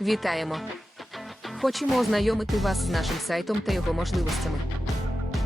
Вітаємо! Хочемо ознайомити вас з нашим сайтом та його можливостями.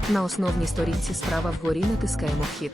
На основній сторінці справа вгорі натискаємо Вхід.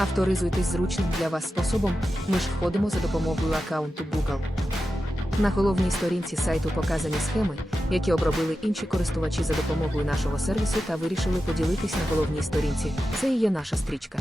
Авторизуйтесь зручним для вас способом. Ми ж входимо за допомогою аккаунту Google. На головній сторінці сайту показані схеми, які обробили інші користувачі за допомогою нашого сервісу та вирішили поділитись на головній сторінці. Це і є наша стрічка.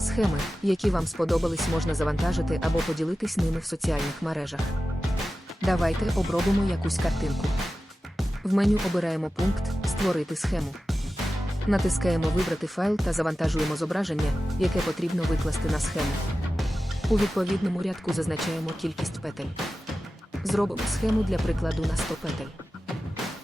Схеми, які вам сподобались, можна завантажити або поділитись ними в соціальних мережах. Давайте обробимо якусь картинку. В меню обираємо пункт Створити схему. Натискаємо Вибрати файл та завантажуємо зображення, яке потрібно викласти на схему. У відповідному рядку зазначаємо кількість петель. Зробимо схему для прикладу на 100 петель.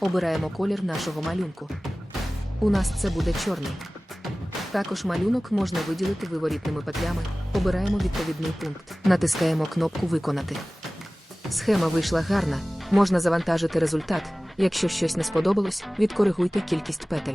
Обираємо колір нашого малюнку. У нас це буде чорний. Також малюнок можна виділити виворітними петлями. Обираємо відповідний пункт. Натискаємо кнопку Виконати. Схема вийшла гарна, можна завантажити результат. Якщо щось не сподобалось, відкоригуйте кількість петель.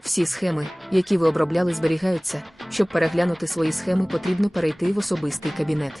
Всі схеми, які ви обробляли, зберігаються. Щоб переглянути свої схеми, потрібно перейти в особистий кабінет.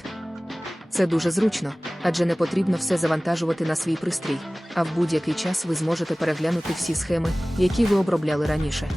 Це дуже зручно, адже не потрібно все завантажувати на свій пристрій, а в будь-який час ви зможете переглянути всі схеми, які ви обробляли раніше.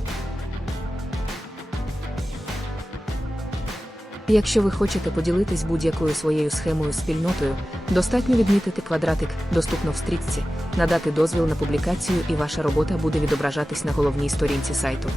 Якщо ви хочете поділитись будь-якою своєю схемою спільнотою, достатньо відмітити квадратик, доступно в стрічці, надати дозвіл на публікацію, і ваша робота буде відображатись на головній сторінці сайту.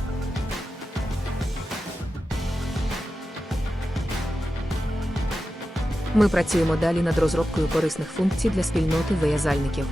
Ми працюємо далі над розробкою корисних функцій для спільноти виязальників.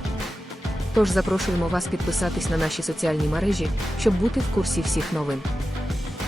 Тож запрошуємо вас підписатись на наші соціальні мережі, щоб бути в курсі всіх новин.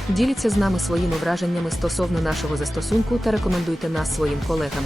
Діліться з нами своїми враженнями стосовно нашого застосунку та рекомендуйте нас своїм колегам.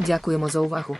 Дякуємо за увагу!